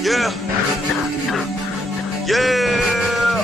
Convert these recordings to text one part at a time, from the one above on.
Yeah. Yeah.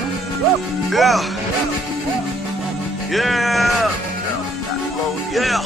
Yeah. Yeah. Oh, yeah.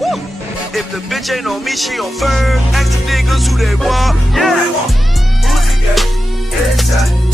Woo. If the bitch ain't on me, she on fur. Ask the niggas who they want. Yeah. Who they want? Pussy gang. Inside.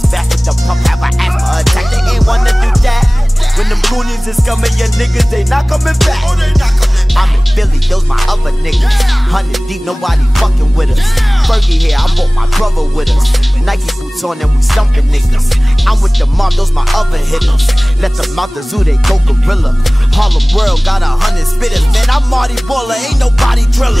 Philly, those my other niggas. Hundred deep, nobody fucking with us. Fergie here, I brought my brother with us. Nike boots on and we stumping niggas. I'm with the mob, those my other hitters. Let them out the zoo, they go gorilla. Harlem World got a hundred spitters. Man, I'm Marty Baller, ain't nobody driller.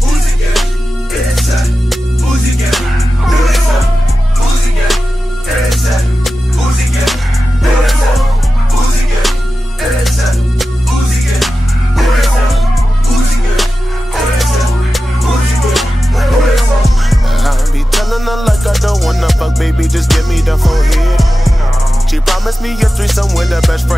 Pussy gang. Inside. Pussy gang. Who they want? Pussy gang. Inside. Pussy gang. Who they want?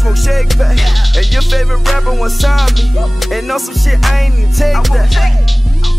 smoke shake back. And your favorite rapper want sign me. And on some shit, I ain't even take that.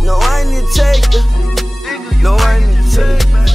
No, I ain't even take that. No, I ain't even take that.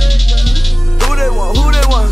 Who they want? Who they want?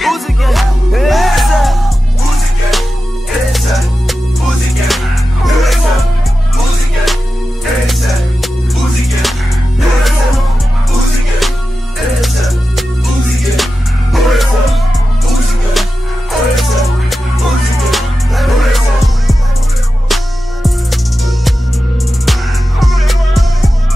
Who's it get? Inside. Pussy gang. Inside. Pussy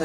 I've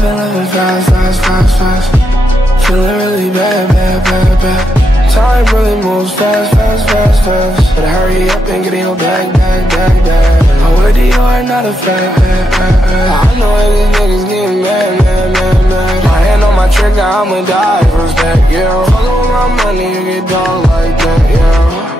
been living fast, fast, fast, fast. Feeling really bad, bad, bad, bad. Time really moves fast, fast, fast, fast. Better hurry up and get in your bag, bag, bag, bag. Where do you are not a fact. I know that these niggas getting mad, mad, mad, mad. My hand on my trigger, I'ma die first back, yeah. With my money, you get yeah.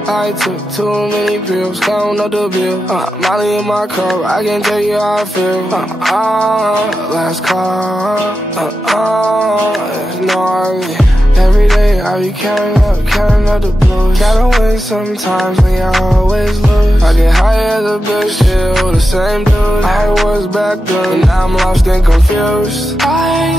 I took too many pills, count up the bill. Uh, Molly in my cup, I can't tell you how I feel. Uh, uh, last call. Uh, uh, it's no early. Every day I be counting up, counting up the blues. Gotta win sometimes, nigga, I always lose. I get high as a bitch, still the same dude. I was back then, now I'm lost and confused. I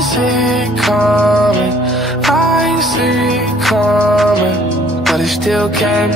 see coming, I see coming, but it still came.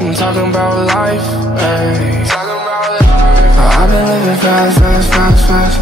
I'm talking about life, ayy. Talking. Uh, I've been living fast, fast, fast, fast.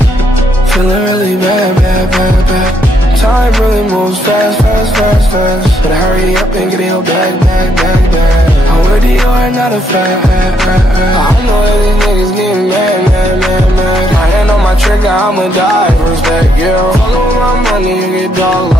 Feeling really bad, bad, bad, bad. Time really moves fast, fast, fast, fast. Better hurry up and get in your bag, bag, bag, bag. I'm with you are not a fact. I know that these niggas getting mad, mad, mad, mad. My hand on my trigger, I'ma die back, yeah. Fuckin' with my money, you get dog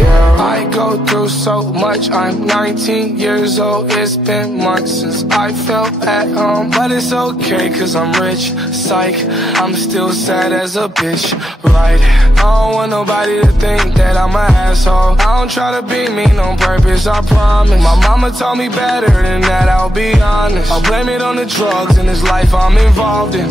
yeah. I go through so much, I'm 19 years old. It's been months since I felt at home. But it's okay, cause I'm rich. Psych, I'm still sad as a bitch, right? I don't want nobody to think that I'm an asshole. I don't try to be mean on purpose, I promise. My mama taught me better than that, I'll be honest. I'll blame it on the drugs in this life I'm involved in.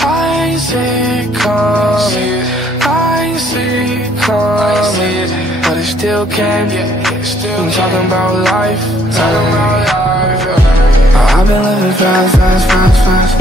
I see it coming. I see it coming. But it still came. I'm talking about life. Talking about life. I've been living fast, fast, fast, fast.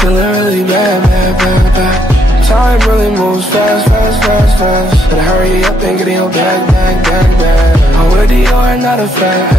Feeling really bad, bad, bad, bad. Time really moves fast, fast, fast, fast. But hurry up and get in your bag, bag, bag, bag. I'm with you are not a fact.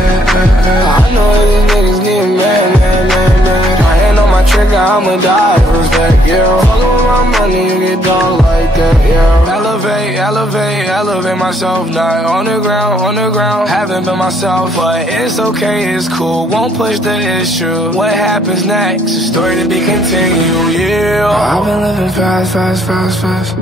I know these niggas getting mad, mad, mad, mad. Hand on my trigger, I'ma die for respect, yeah. Fuckin' with my money, you get done like that, yeah. Elevate, elevate, elevate myself. Not on the ground, on the ground. Haven't been myself, but it's okay, it's cool. Won't push the issue. What happens next? A story to be continued, yeah. I've been living fast, fast, fast, fast.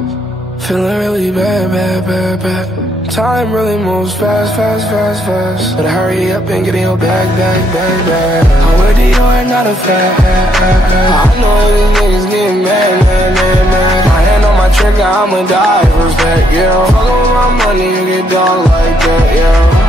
Feeling really bad, bad, bad, bad. Time really moves fast, fast, fast, fast. But hurry up and get in your bag, bag, bag, bag. I'm with you not a fact. I know these niggas getting mad, mad, mad, mad. My hand on my trigger, I'ma die for respect, yeah. Fuckin' with my money, you get done like that, yeah.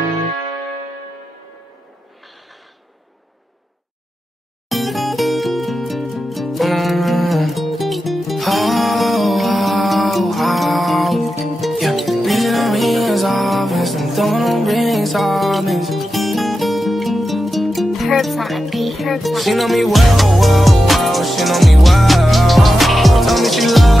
She know me well, well, well. She know me well. Tell me she love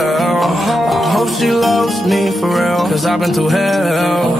I hope she loves me for real. Cause I've been through hell.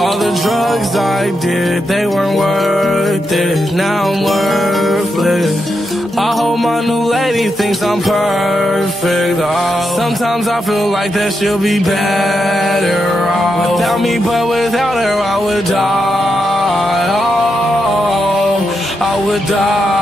All the drugs I did, they weren't worth it. Now I'm worthless. I hope my new lady thinks I'm perfect. Oh. Sometimes I feel like that she'll be better off without me, but without her I would die. Oh, I would die.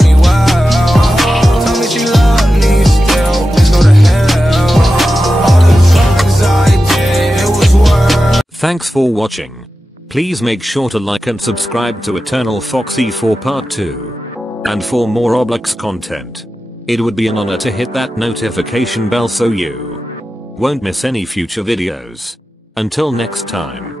Thanks for watching. Please make sure to like and subscribe to Eternal Foxy for part 2. And for more Roblox content. It would be an honor to hit that notification bell so you won't miss any future videos. Until next time.